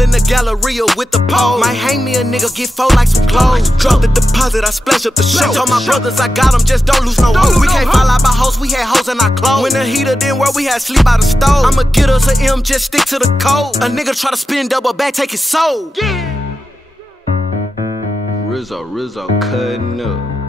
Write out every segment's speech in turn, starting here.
All in the Galleria with the pole. Might hang me a nigga, get fold like some clothes. Drop the deposit, I splash up the show. Told my brothers I got them, just don't lose no hope. We can't fall out by hoes, we had hoes in our clothes. When the heater didn't work, we had sleep out the stove. I'ma get us a M, just stick to the code. A nigga try to spin double back, take his soul. Yeah. Rizzoo, Rizzoo cutting up.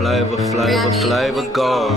Flavor, flavor, flavor, gold.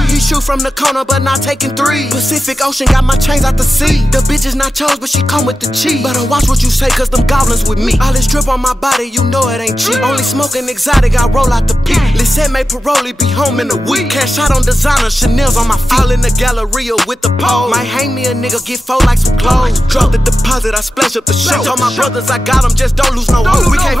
He shoot from the corner, but not taking three. Pacific Ocean got my chains out the sea. The bitch is not chose, but she come with the cheese. Better watch what you say, cause them goblins with me. All this drip on my body, you know it ain't cheap. Only smoking exotic, I roll out the peak. Lisette made parole, be home in a week. Cash out on designer, Chanel's on my feet. All in the Galleria with the pole. Might hang me a nigga, get fold like some clothes. Drop the deposit, I splash up the show. Told my brothers I got them, just don't lose no hope. We can't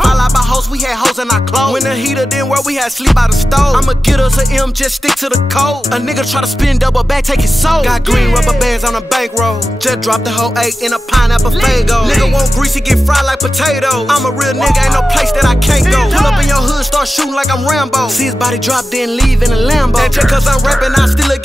fall out by hoes, we had hoes in our clothes. When the heater didn't work, we had sleep out the stove. I'ma get us a M, just stick to the code. A nigga try to spin double back, take his soul. Got green rubber bands on a bankroll. Just drop the whole eight in a pineapple fago. Nigga want greasy, get fried like potatoes. I'm a real nigga, ain't no place that I can't go. Pull up in your hood, start shooting like I'm Rambo. See his body drop, then leave in a Lambo. And just cause I'm rapping, I still get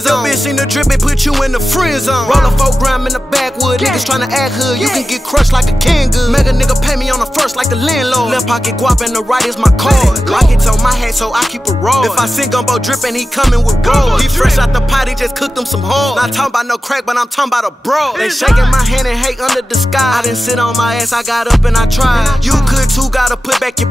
hands on. Your bitch seen the drip and put you in the friend zone. Roll a folk gram in the backwood. Niggas tryna act hood, you can get crushed like a can good. Make a nigga pay me on the first like the landlord. Left pocket guap and the right is my card. Rockets on my head, so I keep a roll. If I sing gumbo dripping, he coming with roll. He fresh out the pot, he just cooked him some hard. Not talking about no crack, but I'm talking about a bro. They shaking my hand and hate the sky. I didn't sit on my ass, I got up and I tried. You could too, gotta put back your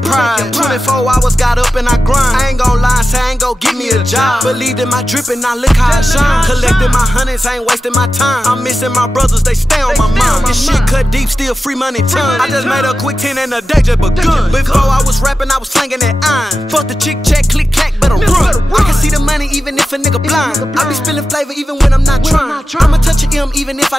pride. 24 hours, got up and I grind. I ain't gon' lie, say I ain't gon' give me a job. Believed in my dripping, now look how I shine. Collecting my hundreds, I ain't wasting my time. I'm missing my brothers, they stay on my mind. This shit cut deep, still free money ton. I just made a quick 10 and a day just begun. Before I was rapping, I was slanging that iron. Fuck the chick check, click, clack, better run. I can see the money even if a nigga blind. I be spilling flavor even when I'm not trying. I'ma touch a M even if I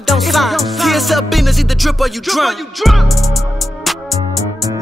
don't sign. TSL business, either drip or you drunk.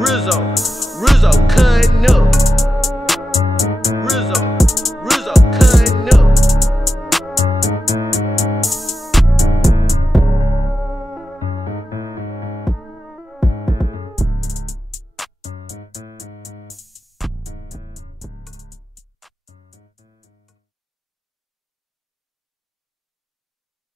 Rizzoo, Rizzoo cutting up.